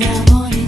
amor.